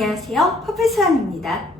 안녕하세요. 퍼플스완입니다.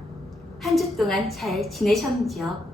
한 주 동안 잘 지내셨는지요?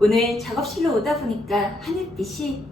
오늘 작업실로 오다 보니까 하늘빛이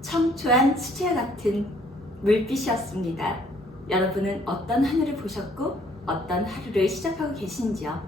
청초한 수채화 같은 물빛이었습니다. 여러분은 어떤 하늘을 보셨고 어떤 하루를 시작하고 계신지요?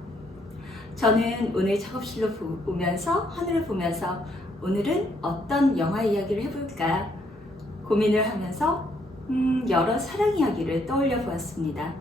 저는 오늘 작업실로 보- 오면서 하늘을 보면서 오늘은 어떤 영화 이야기를 해볼까 고민을 하면서 음, 여러 사랑 이야기를 떠올려 보았습니다.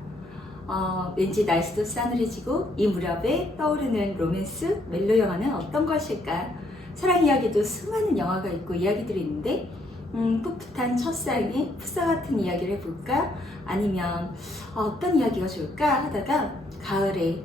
어, 왠지 날씨도 싸늘해지고 이 무렵에 떠오르는 로맨스 멜로 영화는 어떤 것일까? 사랑 이야기도 수많은 영화가 있고 이야기들이 있는데 음, 풋풋한 첫사랑의 풋사 같은 이야기를 해볼까? 아니면 어, 어떤 이야기가 좋을까 하다가 가을에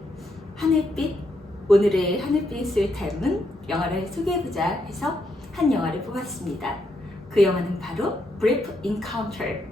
하늘빛 오늘의 하늘빛을 닮은 영화를 소개해보자 해서 한 영화를 뽑았습니다. 그 영화는 바로 Brief Encounter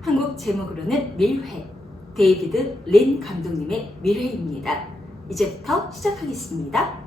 한국 제목으로는 밀회 데이비드 린 감독님의 밀회입니다. 이제부터 시작하겠습니다.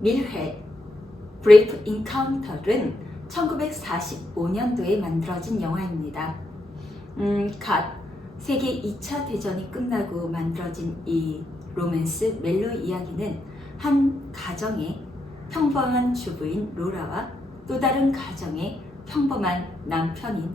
밀회 브레이프 인카운터는 1945년도에 만들어진 영화입니다. 음, 갓 세계 2차 대전이 끝나고 만들어진 이 로맨스 멜로 이야기는 한 가정의 평범한 주부인 로라와 또 다른 가정의 평범한 남편인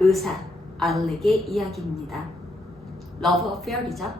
의사 알렉의 이야기입니다. 러브 어페어이죠.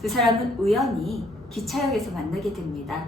두 사람은 우연히 기차역에서 만나게 됩니다.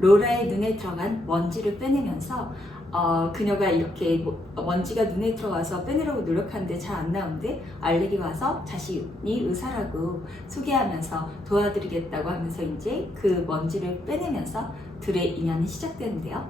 로라의 눈에 들어간 먼지를 빼내면서 어, 그녀가 이렇게 뭐- 먼지가 눈에 들어와서 빼내려고 노력하는데 잘 안 나오는데 알렉이 와서 자신이 의사라고 소개하면서 도와드리겠다고 하면서 이제 그 먼지를 빼내면서 둘의 인연이 시작되는데요.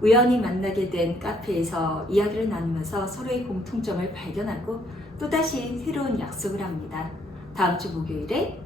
우연히 만나게 된 카페에서 이야기를 나누면서 서로의 공통점을 발견하고 또다시 새로운 약속을 합니다. 다음 주 목요일에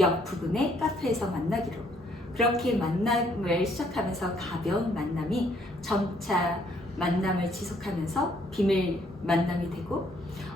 역 부근의 카페에서 만나기로. 그렇게 만남을 시작하면서 가벼운 만남이 점차 만남을 지속하면서 비밀 만남이 되고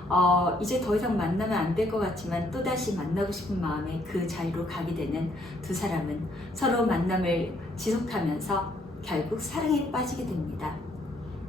어, 이제 더 이상 만나면 안 될 것 같지만 또다시 만나고 싶은 마음에 그 자리로 가게 되는 두 사람은 서로 만남을 지속하면서 결국 사랑에 빠지게 됩니다.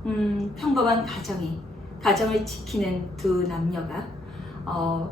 음, 평범한 가정에 가정을 지키는 두 남녀가 어,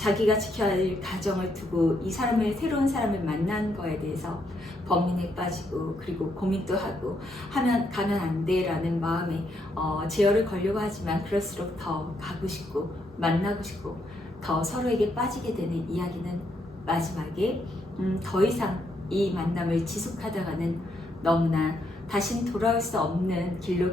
자기가 지켜야 할 가정을 두고 이 사람을 새로운 사람을 만난 거에 대해서 범민에 빠지고 그리고 고민도 하고 하면 가면 안 돼라는 마음에 어, 제어를 걸려고 하지만 그럴수록 더 가고 싶고 만나고 싶고 더 서로에게 빠지게 되는 이야기는 마지막에 음, 더 이상 이 만남을 지속하다가는 너무나 다신 돌아올 수 없는 길로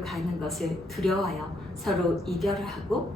가는 것을 두려워하여 서로 이별을 하고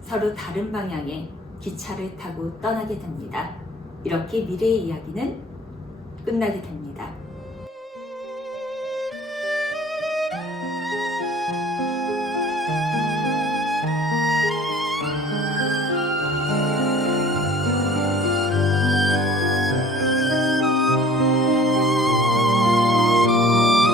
서로 다른 방향의 기차를 타고 떠나게 됩니다. 이렇게 미래의 이야기는 끝나게 됩니다.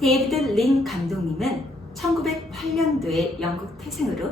데이비드 린 감독님은 1908년도에 영국 태생으로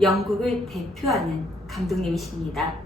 영국을 대표하는 감독님이십니다.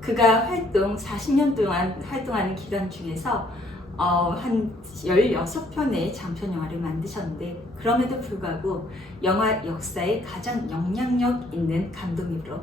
그가 활동 40년 동안 활동하는 기간 중에서 어, 한 16편의 장편 영화를 만드셨는데 그럼에도 불구하고 영화 역사에 가장 영향력 있는 감독님으로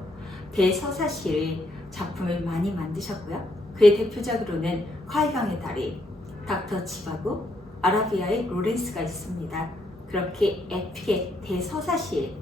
대서사시의 작품을 많이 만드셨고요. 그의 대표작으로는 화이강의 다리, 닥터 지바고, 아라비아의 로렌스가 있습니다. 그렇게 에픽의 대서사시의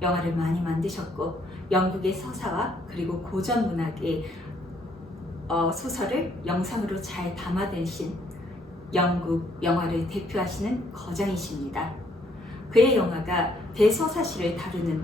영화를 많이 만드셨고 영국의 서사와 그리고 고전 문학의 어, 소설을 영상으로 잘 담아내신 영국 영화를 대표하시는 거장이십니다. 그의 영화가 대서사시를 다루는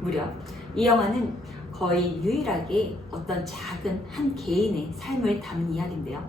무렵 이 영화는 거의 유일하게 어떤 작은 한 개인의 삶을 담은 이야기인데요.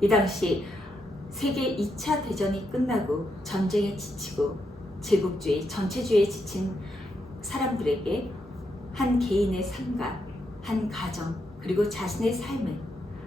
이 당시 세계 2차 대전이 끝나고 전쟁에 지치고 제국주의, 전체주의에 지친 사람들에게 한 개인의 삶과 한 가정, 그리고 자신의 삶을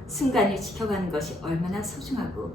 순간을 지켜가는 것이 얼마나 소중하고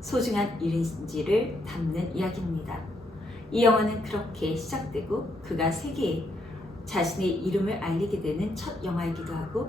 소중한 일인지를 담는 이야기입니다. 이 영화는 그렇게 시작되고 그가 세계에 자신의 이름을 알리게 되는 첫 영화이기도 하고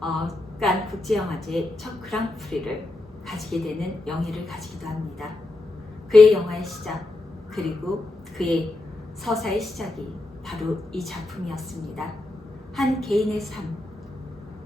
어, 깐 국제영화제 첫 그랑프리를 가지게 되는 영예를 가지기도 합니다. 그의 영화의 시작 그리고 그의 서사의 시작이 바로 이 작품이었습니다. 한 개인의 삶,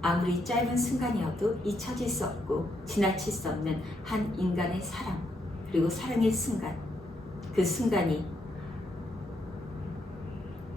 아무리 짧은 순간이어도 잊혀질 수 없고 지나칠 수 없는 한 인간의 사랑, 그리고 사랑의 순간, 그 순간이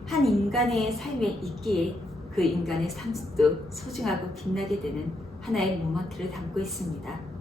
한 인간의 삶에 있기에 그 인간의 삶도 소중하고 빛나게 되는 하나의 모먼트를 담고 있습니다.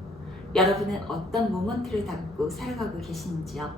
여러분은 어떤 모먼트를 담고 살아가고 계시는지요?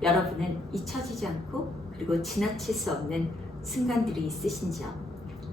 여러분은 잊혀지지 않고 그리고 지나칠 수 없는 순간들이 있으신지요?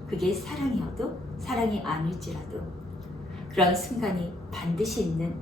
그게 사랑이어도 사랑이 아닐지라도 그런 순간이 반드시 있는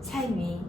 삶이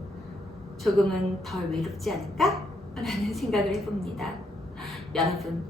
조금은 덜 외롭지 않을까? 라는 생각을 해봅니다. 여러분,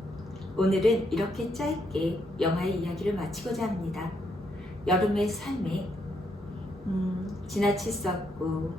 오늘은 이렇게 짧게 영화의 이야기를 마치고자 합니다. 여름의 삶에 음, 없고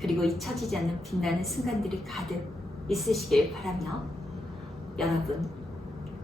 그리고 잊혀지지 않는 빛나는 순간들이 가득 있으시길 바라며 여러분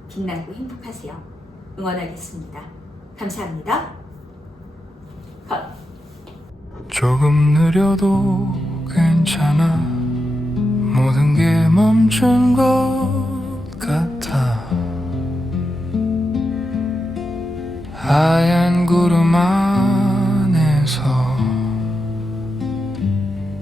빛나고 행복하세요. 응원하겠습니다. 감사합니다. 컷. 조금 느려도 괜찮아 모든 게 멈춘 것 하얀 구름 안에서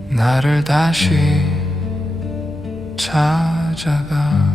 나를 다시 찾아가.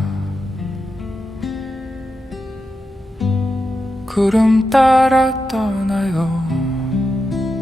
구름 따라 떠나요.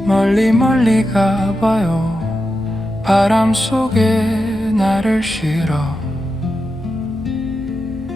멀리 멀리 가봐요. 바람 속에 나를 실어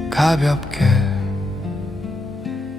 가볍게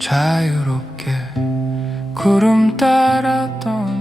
자유롭게 구름 따라 떠나